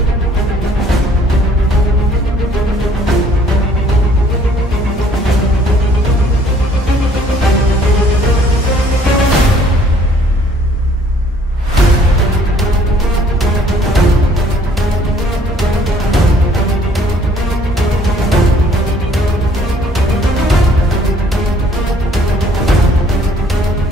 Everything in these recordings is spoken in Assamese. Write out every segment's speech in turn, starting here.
We're gonna make it.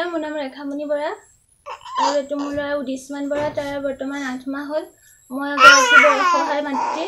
নমস্কাৰ মোৰ নাম ৰেখামণি বৰা আৰু এইটো মোৰ ল'ৰা উদিষ্মান বৰা তাৰ বৰ্তমান আঠ মাহ হ'ল। মই এগৰাকী অসহায় মাতৃ।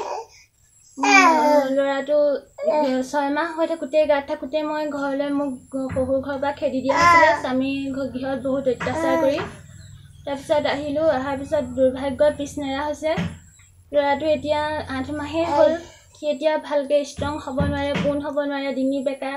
ল'ৰাটো এ, ছয় মাহ হৈ থাকোঁতে গাত থাকোঁতে মই ঘৰলৈ মোক শহুৰ ঘৰৰ পৰা খেদি দিয়া হৈছিলে। স্বামী গৃহত বহুত অত্যাচাৰ কৰি। তাৰপিছত আহিলোঁ অহাৰ পিছত দুৰ্ভাগ্যত পিছনেৰা হৈছে। ল'ৰাটো এতিয়া আঠ মাহেই হ'ল। সি এতিয়া ভালকৈ ষ্ট্ৰং হ'ব নোৱাৰে পোন হ'ব নোৱাৰে ডিঙি বেকা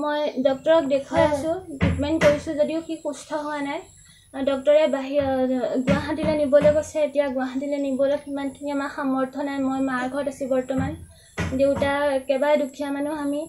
মই ডক্তৰক দেখুৱাই আছোঁ ট্ৰিটমেণ্ট কৰিছোঁ যদিও সি সুস্থ হোৱা নাই। আৰু ডক্তৰে বাহিৰ গুৱাহাটীলৈ নিবলৈ কৈছে এতিয়া গুৱাহাটীলৈ নিবলৈ সিমানখিনি আমাৰ সামৰ্থ্য নাই মই মাৰ ঘৰত আছোঁ বৰ্তমান। দেউতা একেবাৰে দুখীয়া মানুহ আমি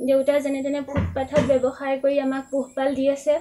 দেউতাই যেনে তেনে ফুটপাথত ব্যৱসায় কৰি আমাক পোহপাল দি আছে।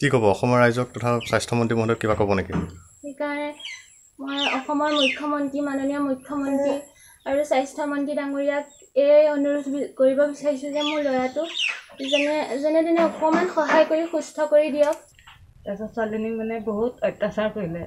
কি ক'ব অসমৰ ৰাইজক তথা স্বাস্থ্যমন্ত্ৰী মহোদয়ক কিবা ক'ব নেকি? সেইকাৰণে মই অসমৰ মুখ্যমন্ত্ৰী মাননীয় মুখ্যমন্ত্ৰী আৰু স্বাস্থ্যমন্ত্ৰী ডাঙৰীয়াক এই অনুৰোধ কৰিব বিচাৰিছোঁ যে মোৰ ল'ৰাটো যেনে যেনে তেনে অকণমান সহায় কৰি সুস্থ কৰি দিয়ক। তাৰপিছত ছোৱালীজনীক মানে বহুত অত্যাচাৰ কৰিলে।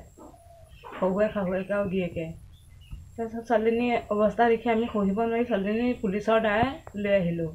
শহুৱে শাহুৱেকে আৰু গিৰিয়েকে। তাৰপিছত ছোৱালীজনীৰ অৱস্থা দেখি আমি সহিব নোৱাৰি ছোৱালীজনী পুলিচৰ দ্বাৰাই লৈ আহিলোঁ।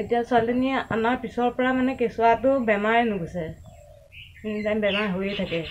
এতিয়া ছোৱালীজনী অনাৰ পিছৰ পৰা মানে কেঁচুৱাটো বেমাৰে নুগুচে এনি টাইম বেমাৰ হৈয়ে থাকে।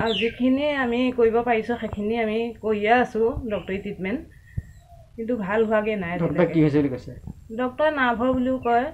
আৰু যিখিনি আমি কৰিব পাৰিছোঁ সেইখিনি আমি কৰিয়ে আছোঁ ডক্টৰী ট্ৰিটমেণ্ট কিন্তু ভাল হোৱাগৈ নাই ডক্টৰ। কি হৈছে বুলি কৈছে? ডক্টৰে নাৰ্ভৰ বুলিও কয়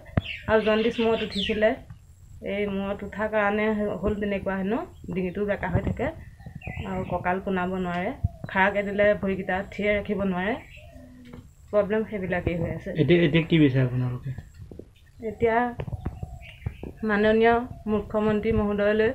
আৰু জণ্ডিছ মূৰত উঠিছিলে। এই মূৰত উঠাৰ কাৰণে হ'ল তেনেকুৱা হেনো ডিঙিটো বেকা হৈ থাকে আৰু কঁকাল পোনাব নোৱাৰে খাৰাকৈ দিলে ভৰিকেইটা থিয়ে ৰাখিব নোৱাৰে। প্ৰব্লেম সেইবিলাকেই হৈ আছে। এতিয়া এতিয়া কি বিচাৰে আপোনালোকে? এতিয়া মাননীয় মুখ্যমন্ত্ৰী মহোদয়লৈ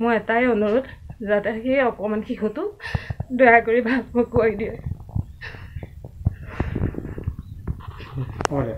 মোৰ এটাই অনুৰোধ যাতে সেই অকণমান শিশুটো দয়া কৰি ভালকৈ কৰি দিয়ে। হ'ব দে